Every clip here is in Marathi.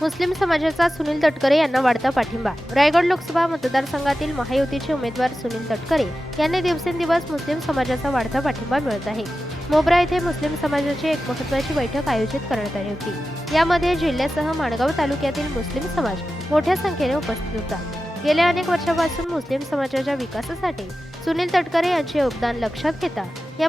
मुस्लिम समाजाचा सुनील तटकरे यांना वाढता पाठिंबा. रायगड लोकसभा मतदारसंघातील महायुतीचे उमेदवार सुनील तटकरे यांनी दिवसेंदिवस मुस्लिम समाजाचा वाढता पाठिंबा मिळत आहे. मोगरा येथे मुस्लिम समाजाची एक महत्वाची बैठक आयोजित करण्यात आली होती. यामध्ये जिल्ह्यासह माणगाव तालुक्यातील मुस्लिम समाज मोठ्या संख्येने उपस्थित होता. गेल्या अनेक वर्षापासून मुस्लिम समाजाच्या विकासासाठी सुनील तटकरे यांचे योगदान लक्षात घेता या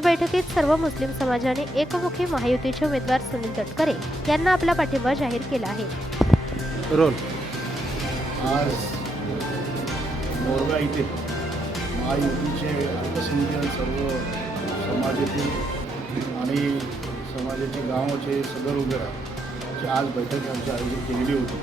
बैठकीत सर्व मुस्लिम समाजाने एकमुखी महायुतीचे उमेदवार सुनील तटकरे यांना आपला पाठिंबा जाहीर केला आहे. रोल. आज मोरगा इथे महायुतीचे अल्पसंख्याक सर्व समाजातील आणि समाजाचे गावाचे सदर वगैरे आज बैठक आमची आयोजित केलेली होती.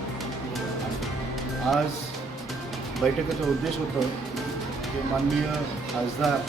आज बैठकीचा उद्देश होतं की माननीय खासदार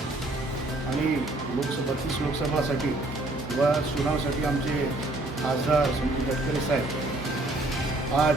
आणि लोकसभा बत्तीस लोकसभासाठी व सुनावसाठी आमचे खासदार संजय गडकरी साहेब आज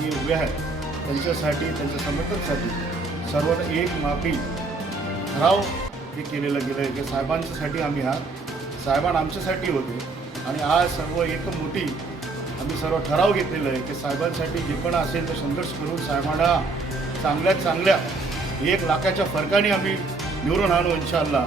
जे उभे आहेत. त्यांच्यासाठी त्यांच्या समर्थकसाठी सर्वांना एक माफी ठराव हे केलेलं गेलं आहे की साहेबांच्यासाठी आम्ही हा साहेबां आमच्यासाठी होते. आणि आज सर्व एक मोठी आम्ही सर्व ठराव घेतलेला आहे की साहेबांसाठी जे पण असेल ते संघर्ष करून साहेबांना चांगल्यात चांगल्या एक लाखाच्या फरकाने आम्ही निवडून आणू इन्शाल्ला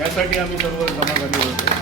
यासाठी आम्ही सर्व जमा झाली होतो.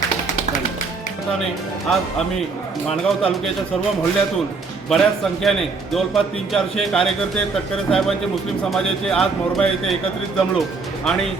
धन्यवाद. आज आम्ही माणगाव तालुक्याच्या सर्व मोहल्ल्यातून बऱ्याच संख्येने जवळपास तीन चारशे कार्यकर्ते तटकरे साहेबांचे मुस्लिम समाजाचे आज मोरबा येथे एकत्रित जमलो. आणि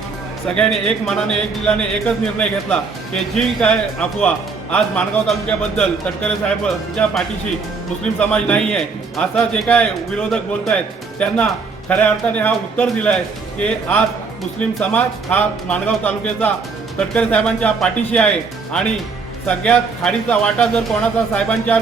सगळ्यांनी एक मनाने एक दिलाने एकच निर्णय घेतला की जी काय अफवा आज माणगाव तालुक्याबद्दल तटकरे साहेबांच्या पाठीशी मुस्लिम समाज नाही आहे असा जे काय विरोधक बोलत आहेत त्यांना खऱ्या अर्थाने हा उत्तर दिला आहे की आज मुस्लिम समाज हा माणगाव तालुक्याचा तटकरे साहेबांच्या पाठीशी आहे. आणि सगळ्यात खाडीचा वाटा जर कोणाचा साहेबांच्या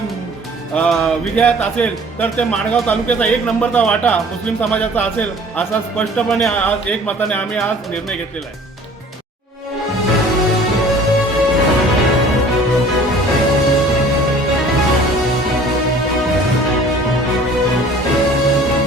विजयात असेल तर ते माणगाव तालुक्याचा एक नंबरचा वाटा मुस्लिम समाजाचा असेल असा स्पष्टपणे आज एक मताने आम्ही आज निर्णय घेतलेला आहे.